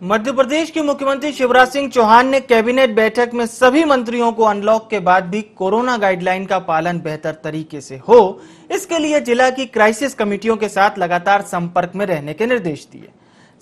मध्य प्रदेश के मुख्यमंत्री शिवराज सिंह चौहान ने कैबिनेट बैठक में सभी मंत्रियों को अनलॉक के बाद भी कोरोना गाइडलाइन का पालन बेहतर तरीके से हो, इसके लिए जिला की क्राइसिस कमेटियों के साथ लगातार संपर्क में रहने के निर्देश दिए।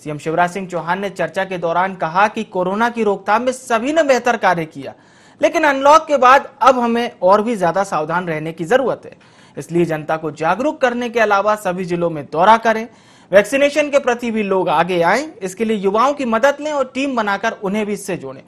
सीएम शिवराज सिंह चौहान ने चर्चा के दौरान कहा कि कोरोना की रोकथाम में सभी ने बेहतर कार्य किया, लेकिन अनलॉक के बाद अब हमें और भी ज़्यादा सावधान रहने की ज़रूरत है। इसलिए जनता को जागरूक करने के अलावा सभी जिलों में दौरा करें वैक्सीनेशन के प्रति भी लोग आगे आए, इसके लिए युवाओं की मदद लें और टीम बनाकर उन्हें भी इससे जोड़ें।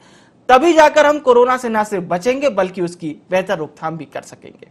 तभी जाकर हम कोरोना से न सिर्फ़ बचेंगे, बल्कि उसकी बेहतर रोकथाम भी कर सकेंगे।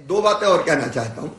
दो बातें और कहना चाहता हूँ।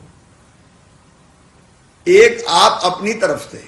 एक, आप अपनी तरफ़ से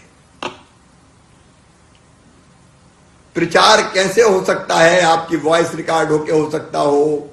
प्रचार कैसे हो सकता है? आपकी वॉइस रिकॉर्ड होके हो सकता हो।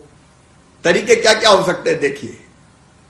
तरीके क्या क्या हो सकते हैं? देखिए,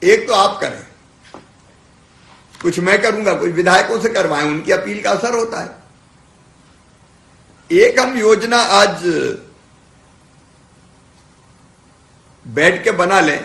एक तो आप करें। कुछ मैं करूँगा कुछ विधायकों से करवाएँ उनकी अपील का असर होता है। एक हम योजना आज बैठ के बना लें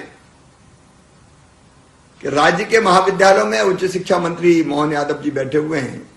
कि राज्य के महाविद्यालयों में उच्च शिक्षा मंत्री मोहन यादव जी बैठे हुए हैं।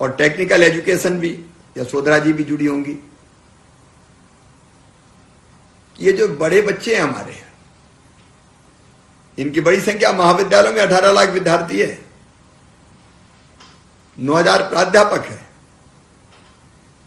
और टेक्निकल एजुकेशन भी यशोधरा जी भी जुड़ी होंगी। ये जो बड़े बच्चे हैं हमारे इनकी बड़ी संख्या महाविद्यालयों में 18 लाख विद्यार्थी है। 9000 प्राध्यापक है।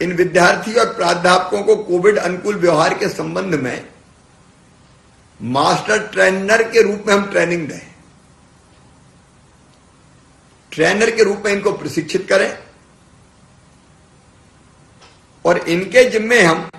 इन विद्यार्थी और प्राध्यापकों को कोविड अनुकूल व्यवहार के संबंध में मास्टर ट्रेनर के रूप में हम ट्रेनिंग दें। ट्रेनर के रूप में इनको प्रशिक्षित करें। और इनके जिम्मे हम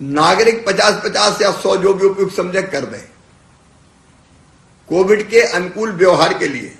नागरिक पचास पचास या सौ जो भी उपयुक्त समझे कर दें। कोविड के अनुकूल व्यवहार के लिए।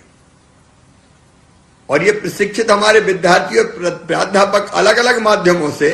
और ये प्रशिक्षित हमारे विद्यार्थी और प्राध्यापक अलग अलग माध्यमों से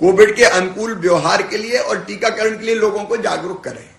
कोविड के अनुकूल व्यवहार के लिए और टीकाकरण के लिए लोगों को जागरूक करें।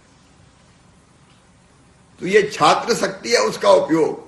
तो ये छात्र शक्ति है, उसका उपयोग।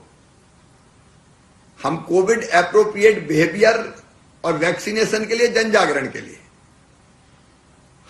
हम कोविड अप्रोप्रिएट बिहेवियर और वैक्सीनेशन के लिए जन जागरण के लिए।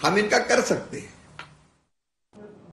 हम इनका कर सकते हैं।